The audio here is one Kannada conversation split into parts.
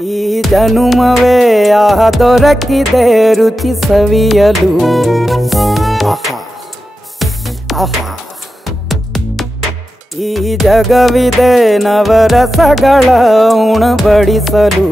ಈ ಜನುಮವೇ ಆಹ ದೊರಕಿದೆ ರುಚಿ ಸವಿಯಲು ಆಹಾ ಆಹಾ. ಈ ಜಗವಿದೆ ನವರಸಗಳ ಉಣಬಡಿಸಲು.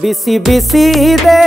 ಬಿಸಿ ಬಿಸಿ ಇದೆ,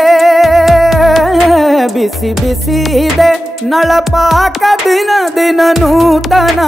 ಬಿಸಿ ಬಿಸಿ ಇದೆ, ನಳಪಾಕ ದಿನ ದಿನ ನೂತನ.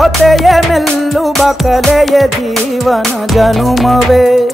ಜೊತೆಯ ಮೆಲ್ಲುವ ಕಲೆಯ ಜೀವನ ಜನುಮವೇ.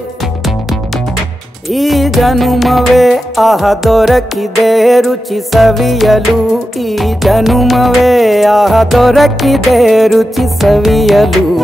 ಈ ಜನುಮವೇ ಆಹ ದೊರಕಿದೆ ರುಚಿ ಸವಿಯಲು. ಈ ಜನುಮವೇ ಆಹ ದೊರಕಿದೆ ರುಚಿ ಸವಿಯಲು.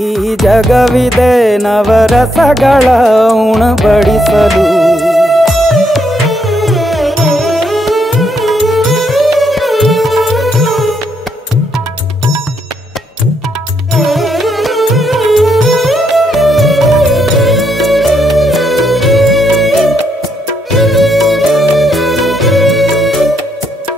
ಈ ಜಗವಿದೆ ನವರಸಗಳ ಉಣಬಡಿಸಲು.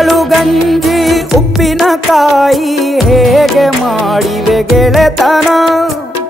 ಕುಚ್ಚಳು ಗಂಜಿ ಉಪ್ಪಿನಕಾಯಿ ಹೇಗೆ ಮಾಡಿವೆ ಗೆಳೆತನ?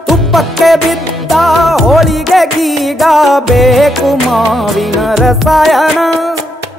ತುಪ್ಪಕ್ಕೆ ಬಿದ್ದ ಹೋಳಿಗೆ ಗೀಗ ಬೇಕು ಮಾವಿನ ರಸಾಯನ.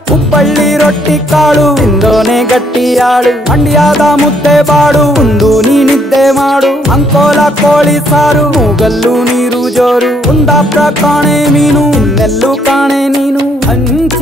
ಹುಬ್ಬಳ್ಳಿ ರೊಟ್ಟಿ ಕಾಳು, ಇಂದೋನೆ ಗಟ್ಟಿಯಾಳು ಮಂಡ್ಯದ ಮುದ್ದೆ ಬಾಡು ಒಂದು ನೀ ನಿದ್ದೆ ಮಾಡು. ಅಂಕೋಲ ಕೋಳಿ ಸಾರು, ಮೂಗಲ್ಲು ನೀರು ಜೋರು. ಕುಂದಾಪ್ರ ಕಾಣೆ ಮೀನು, ಇನ್ನೆಲ್ಲೂ ಕಾಣೆ ನೀನು. ಹಂಚಿ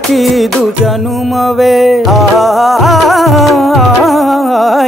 ರುಚಿದು ಜನುಮವೇ ಆ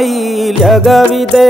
ಈ ಜಗವಿದೆ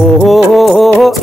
ಓಹೋ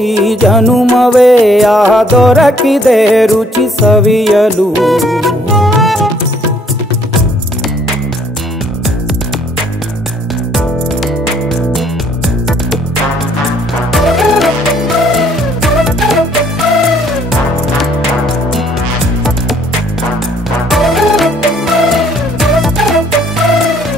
ಈ ಜನುಮವೇ ಆ ದೊರಕಿದೆ ರುಚಿ ಸವಿಯಲು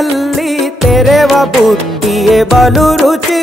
ಬಿಡುವಿನಲ್ಲಿ ತೆರೆವ ಬುದ್ಧಿಯೇ ಬಲು ರುಚಿ,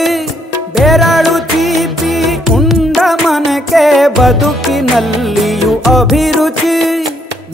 ಬೆರಳು ಚೀಪಿ, ಉಂಡ ಮನಕ್ಕೆ ಬದುಕಿನಲ್ಲಿಯೂ ಅಭಿರುಚಿ.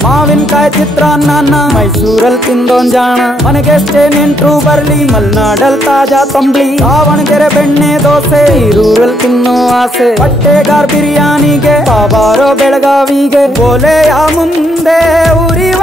ಮಾವಿನಕಾಯಿ ಚಿತ್ರಾನ್ನ ಮೈಸೂರಲ್ಲಿ ತಿಂದೋನ್ ಜಾಣ, ಮನೆಗೆಷ್ಟೇ ನೆಂಟ್ರು ಬರ್ಲಿ, ಮಲ್ನಾಡಲ್ ತಾಜಾ ತಂಬ್ಳಿ. ದಾವಣಗೆರೆ ಬೆಣ್ಣೆ ದೋಸೆ ಈರೂರಲ್ಲಿ ತಿನ್ನೋ ಆಸೆ. ಬಟ್ಟೆಗಾರ್ ಬಿರಿಯಾನಿಗೆ ಬಾಬಾರೋ ಬೆಳಗಾವಿಗೆ ಬೋಲೆಯ ಮುಂದೆ ಉರಿವ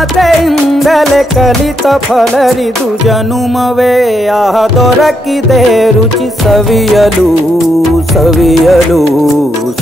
ಮಮತೆಯಿಂದಲೇ ಕಲಿತ ಫಲರಿದು ಜನುಮವೇ. ಆಹ ದೊರಕಿದೆ ರುಚಿ ಸವಿಯಲು ಸವಿಯಲು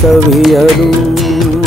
ಸವಿಯಲು.